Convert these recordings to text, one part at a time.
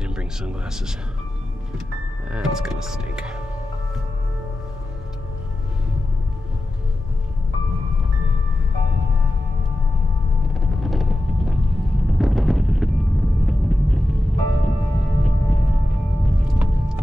didn't bring sunglasses. That's gonna stink.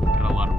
Got a lot of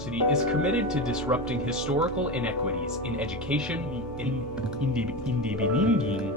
University is committed to disrupting historical inequities in education in Indi- Indibeninging.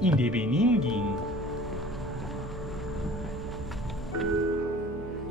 Indibeninging.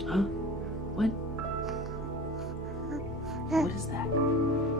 Huh? What? What is that?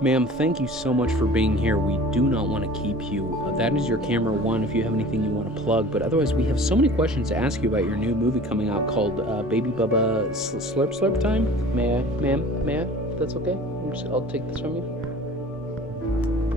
Ma'am, thank you so much for being here. We do not want to keep you. Uh, that is your camera one if you have anything you want to plug. But otherwise, we have so many questions to ask you about your new movie coming out called uh, Baby Bubba Sl- Slurp Slurp Time. May I, ma'am? May I? That's okay? I'm just, I'll take this from you.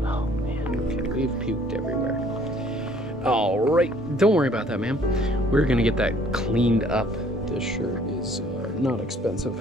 Oh, man. Okay, we've puked everywhere. All right. Don't worry about that, ma'am. We're going to get that cleaned up. This shirt is uh, not expensive.